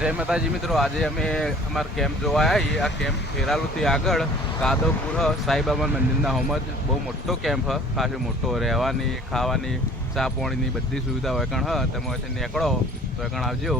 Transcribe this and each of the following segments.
જય માતાજી મિત્રો આજે અમે અમારા કેમ્પ જોવા આવ્યા છીએ. આ કેમ્પ ખેરાલુથી આગળ કાદવપુર હ સાંઈબાબા મંદિરના હોમ જ બહુ મોટો કેમ્પ હ. ખાસો મોટો રહેવાની ખાવાની ચા પાણીની બધી સુવિધા હોય કણ હ. તમે અહીંથી નીકળો તો કણ આવજો.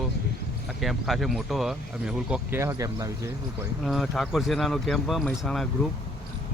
આ કેમ્પ ખાસો મોટો હ. મેહુલ કોક કે હ કેમ્પના વિશે શું કહી? ઠાકોર સેનાનો કેમ્પ મહેસાણા ગ્રુપ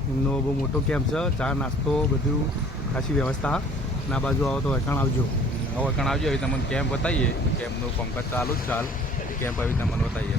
એમનો બહુ મોટો કેમ્પ છે. ચા નાસ્તો બધું ખાસી વ્યવસ્થા. ના બાજુ આવો તો વૈકાણ આવજો. હવે કણ આવજો. તમને કેમ્પ બતાવીએ. કેમ્પનું કામકાજ ચાલુ જ ચાલ. કેમ્પ આવી તમને બતાવીએ.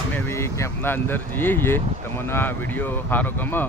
અમે એવી કેમ્પના અંદર જઈએ છીએ. તમને આ વીડિયો સારો ગમે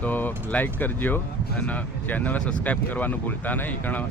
તો લાઈક કરજો અને ચેનલ સબસ્ક્રાઈબ કરવાનું ભૂલતા નહીં. ઘણા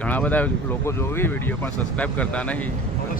ઘણા બધા લોકો જોવી વીડિયો પણ સબસ્ક્રાઈબ કરતા નહીં.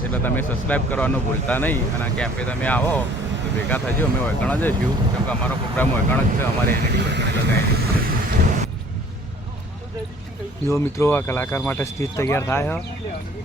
એટલે તમે સબસ્ક્રાઈબ કરવાનું ભૂલતા નહીં. અને આ કેમ્પે તમે આવો, તો ભેગા થજો. અમે જ જઈશું કેમ કે અમારો પ્રોગ્રામ વૈકણ જ છે. અમારે એલઈડી વૈકણે લગાવી જો મિત્રો, આ કલાકાર માટે સ્ટેજ તૈયાર થાય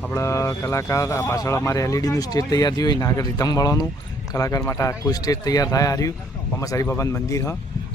આપણા કલાકાર, આ પાછળ અમારે એલઈડીનું સ્ટેજ તૈયાર થયું હોય ને આગળ રીધમવાળાનું કલાકાર માટે આખું સ્ટેજ તૈયાર થાય હાર્યું મમ્મા સાંઈબાબાનું મંદિર હ.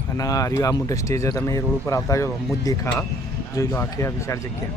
અને હાર્યું આ મોટો સ્ટેજ તમે રોડ ઉપર આવતા જો અમુક દેખા જોઈ લો આખી આ વિશાળ જગ્યા.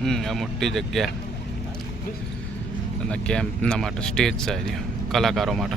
હમ, આ મોટી જગ્યા. અને કેમ્પના માટે સ્ટેજ સારી કલાકારો માટે.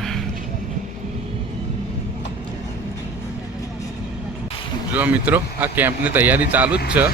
જો મિત્રો, આ કેમ્પની તૈયારી ચાલુ જ છે.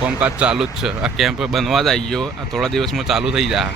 કામકાજ ચાલુ જ છે. આ કેમ્પ બનવા જ આવી ગયો આ થોડા દિવસમાં ચાલુ થઈ જાય.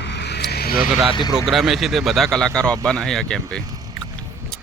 જો રાતે પ્રોગ્રામે છે તે બધા કલાકારો આવવાના છે આ કેમ્પે.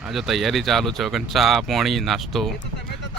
આ જો તૈયારી ચાલુ છે. કારણ ચા, પાણી, નાસ્તો,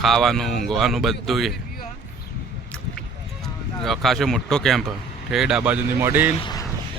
ખાવાનું, ઊંઘવાનું બધું ખાસો મોટો કેમ્પ. ઠેડ આ બાજુની મોડીન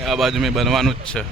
આ બાજુ મેં બનવાનું જ છે.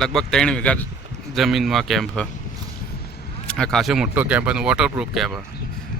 લગભગ ત્રણ વીઘા જમીનમાં કેમ્પ. આ ખાસો મોટો કેમ્પ અને વોટરપ્રૂફ કેમ્પ.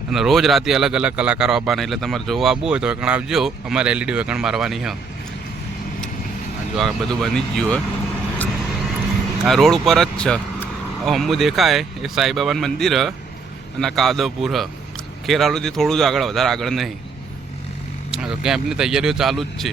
અને રોજ રાતે અલગ અલગ કલાકારો આવવાના એટલે તમારે જોવા આવવું હોય તો વેકણ આવજો. અમારે એલઈડી વેકણ મારવાની હ. જો આ બધું બની જ ગયું હોય આ રોડ ઉપર જ છે. હમું દેખાય, એ સાંઈબાબાનું મંદિર અને કાદવપુર હ. ખેરાલુથી થોડું જ આગળ, વધારે આગળ નહીં. તો કેમ્પની તૈયારીઓ ચાલુ જ છે.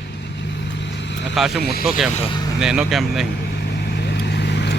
ખાસો મોટો કેમ્પ અને એનો કેમ્પ નહીં.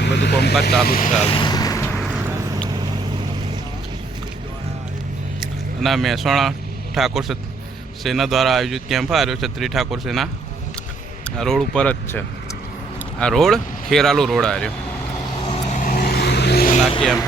બધું કોમકાજ ચાલુ જ ચાલુ અને મહેસાણા ઠાકોર સેના દ્વારા આયોજિત કેમ્પ આવ્યો છત્રી ઠાકોર સેના. આ રોડ ઉપર જ છે. આ રોડ, ખેરાલુ રોડ અને આ કેમ્પ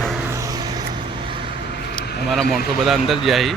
અમારા માણસો બધા અંદર જાય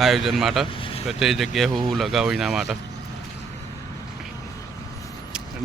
આયોજન માટે. કચે જગ્યાએ હું હું લગાવું એના માટે.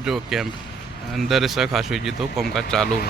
જો કેમ્પ અંદર સ ખાસું જીતો કોમકાજ ચાલુ.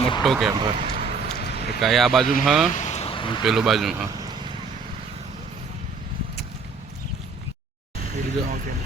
મોટો કેમ્પ હે કાંઈ આ બાજુમાં હ પેલું બાજુમાં હ.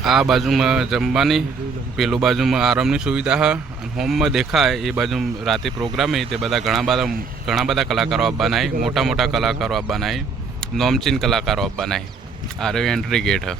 આ બાજુમાં જમવાની, પેલું બાજુમાં આરામની સુવિધા હા, અને હોમમાં દેખાય, એ બાજુ રાતે પ્રોગ્રામ એ, તે બધા ઘણા બધા ઘણા બધા કલાકારો આવવાના હોય મોટા મોટા કલાકારો આવવાના હોય નોમચીન કલાકારો આવવાના હોય આરો એન્ટ્રી ગેટ હ.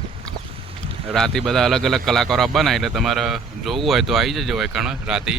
રાતે બધા અલગ અલગ કલાકારો આવવાના એટલે તમારે જોવું હોય તો આવી જજો હોય કણ, રાતે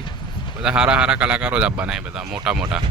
બધા સારા સારા કલાકારો જ આવવાના છે બધા, મોટા મોટા.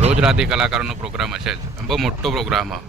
રોજ રાતે કલાકારોનો પ્રોગ્રામ હશે જ, બહુ મોટો પ્રોગ્રામ હ,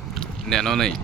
નેનો નહીં.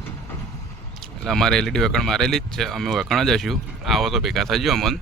એટલે અમારે એલઈડી વેકણ મારેલી જ છે. અમે વેકણ જ હશું. આવો તો ભેગા થજો અમન.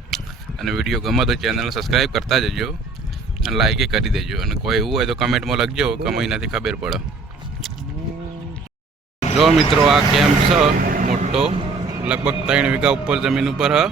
અને વીડિયો ગમે તો ચેનલ સબસ્ક્રાઈબ કરતા જજો. અને લાઈકે કરી દેજો. અને કોઈ એવું હોય તો કમેન્ટમાં લખજો કમાઈ નથી ખબર પડે. જો મિત્રો, આ કેમ્પ છે? મોટો. લગભગ ત્રણ વીઘા ઉપર જમીન ઉપર હ.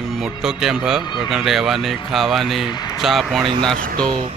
મોટો કેમ્પ હ? રહેવાની, ખાવાની, ચા, પાણી, નાસ્તો,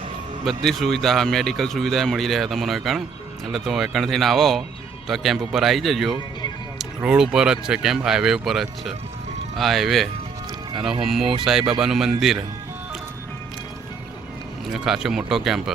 બધી સુવિધા મેડિકલ સુવિધા મળી રહે તમને વગણ એટલે તો વગણ થઈને આવો તો આ કેમ્પ ઉપર આવી જજો. રોડ ઉપર જ છે કેમ્પ હાઈવે ઉપર જ છે. આ હાઈવે અને હમ્મુ સાંઈબાબાનું મંદિર. ખાસો મોટો કેમ્પ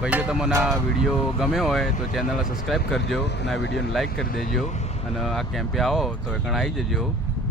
ભાઈઓ, તમને આ વીડિયો ગમ્યો હોય તો ચેનલને સબસ્ક્રાઈબ કરજો અને આ વિડીયોને લાઈક કરી દેજો. અને આ કેમ્પે આવો તો એકણ આવી જજો.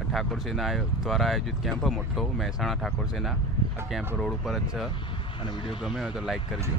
ઠાકોર સેના દ્વારા આયોજિત કેમ્પ મોટો મહેસાણા ઠાકોર સેના. આ કેમ્પ રોડ ઉપર જ છે. અને વીડિયો ગમ્યો હોય તો લાઈક કરજો.